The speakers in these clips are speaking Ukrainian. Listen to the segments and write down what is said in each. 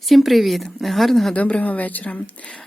Всім привіт! Гарного доброго вечора.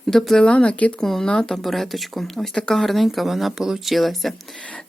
Доплила накидку на табуреточку. Ось така гарненька вона получилася.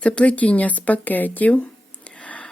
Це плетіння з пакетів,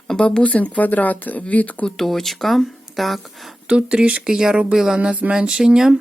бабусин квадрат від куточка. Так. Тут трішки я робила на зменшення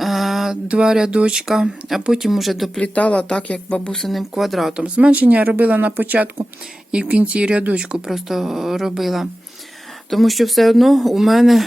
е, два рядочка, а потім уже доплітала так, як бабусиним квадратом. Зменшення я робила на початку і в кінці рядочку просто робила. Тому що все одно у мене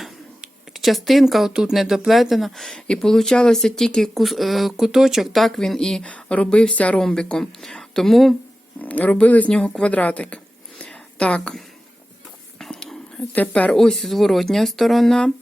частинка отут не доплетена, і получалося тільки е, куточок, так він і робився ромбиком. Тому робили з нього квадратик. Так, тепер ось зворотня сторона.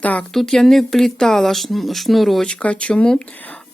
Так, тут я не вплітала шнурочка. Чому?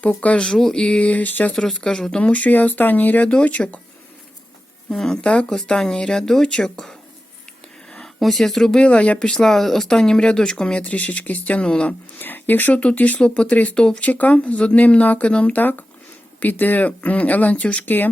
Покажу і зараз розкажу. Тому що я останній рядочок. Так, останній рядочок. Ось я зробила, я пішла останнім рядочком, я трішечки стягнула. Якщо тут йшло по три стовпчика з одним накидом, так, під е, ланцюжки,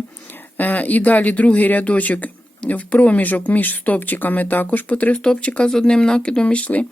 е, і далі другий рядочок в проміжок між стовпчиками також по три стовпчика з одним накидом йшли,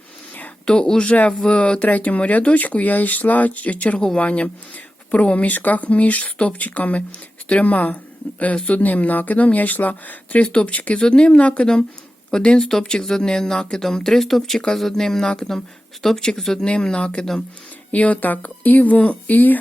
то уже в третьому рядочку я йшла чергуванням в проміжках між стовпчиками з трьома е, з одним накидом. Я йшла три стовпчики з одним накидом, один стовпчик з одним накидом, три стовпчика з одним накидом, стовпчик з одним накидом. І отак. І, во, і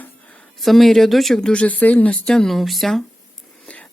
самий рядочок дуже сильно стягнувся.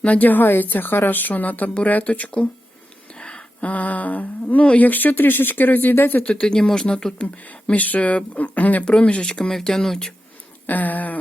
Надягається хорошо на табуреточку. А, ну, якщо трішечки розійдеться, то тоді можна тут між е, проміжечками втягнути, е,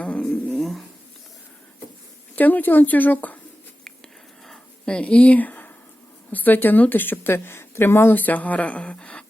втягнути ланцюжок. Е, І затягнути, щоб те трималося гар,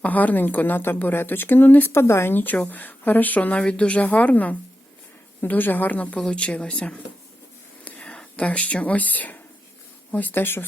гарненько на табуреточки. Ну, не спадає нічого. Хорошо, навіть дуже гарно, дуже гарно вийшло. Так що ось, ось те, що.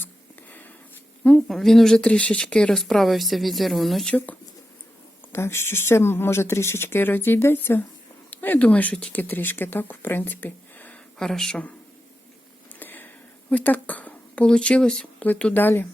Ну, він уже трішечки розправився візеруночок. Так що ще, може, трішечки розійдеться. Ну, я думаю, що тільки трішки, так, в принципі, хорошо. Ось так вийшло, плиту далі.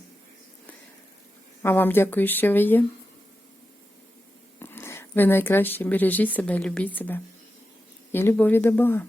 А вам дякую, що ви є. Ви найкращі. Бережіть себе, любіть себе. І любові до Бога.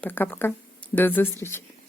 Пока-пока. До зустрічі.